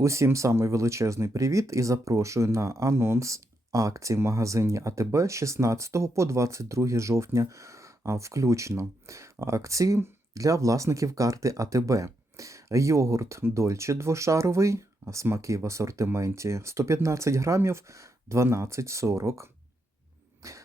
Усім самий величезний привіт і запрошую на анонс акцій в магазині АТБ з 16 по 22 жовтня включно. Акції для власників карти АТБ. Йогурт Дольче двошаровий, смаки в асортименті 115 грамів 12,40.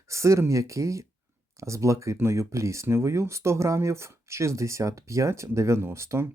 Сир м'який з блакитною пліснявою 100 грамів 65,90.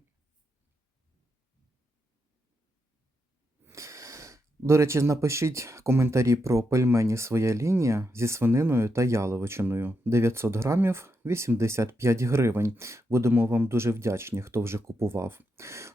До речі, напишіть коментарі про пельмені своя лінія зі свининою та яловичиною. 900 грамів 85 гривень. Будемо вам дуже вдячні, хто вже купував.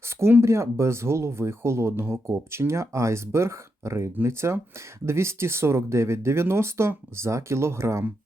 Скумбрія без голови холодного копчення, айсберг, рибниця 249,90 за кілограм.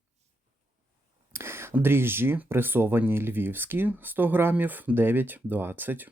Дріжджі пресовані львівські 100 грамів 9,20.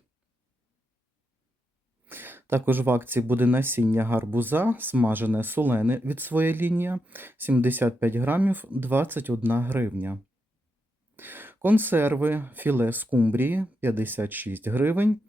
Також в акції буде насіння гарбуза, смажене солене від своєї лінії 75 грамів 21 гривня. Консерви філе скумбрії 56 гривень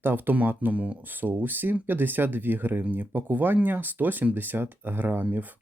та в томатному соусі 52 гривні. Пакування 170 грамів.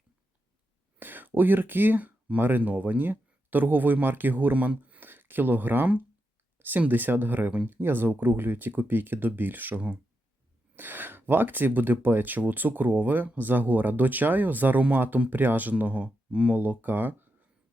Огірки мариновані торгової марки Гурман кілограм 70 гривень. Я заокруглюю ті копійки до більшого. В акції буде печиво цукрове, загора до чаю з ароматом пряженого молока.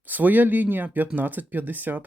Своя лінія 15,50.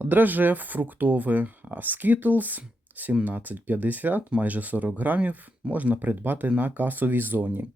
Драже фруктове Skittles 17,50, майже 40 грамів. Можна придбати на касовій зоні.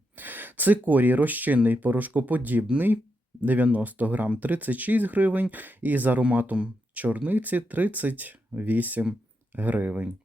Цикорій розчинний порошкоподібний 90 грам 36 гривень. І з ароматом чорниці 38 гривень.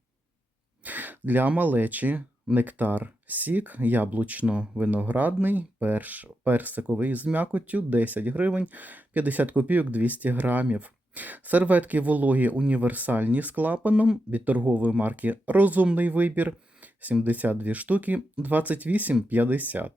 Для малечі нектар сік, яблучно-виноградний, перш, персиковий з м'якоттю 10 гривень, 50 копійок 200 грамів. Серветки вологі універсальні з клапаном від торгової марки Розумний вибір 72 штуки 28,50.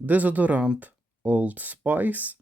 Дезодорант Old Spice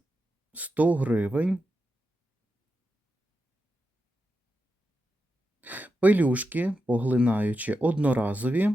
100 гривень. Пелюшки, поглинаючи одноразові,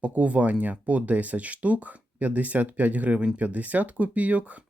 пакування по 10 штук, 55 гривень 50 копійок,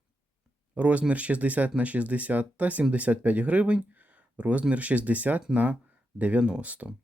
розмір 60 на 60 та 75 гривень, розмір 60 на 90.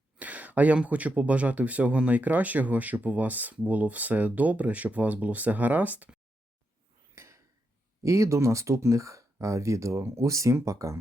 А я вам хочу побажати всього найкращого, щоб у вас було все добре, щоб у вас було все гаразд. І до наступних відео. Усім пока!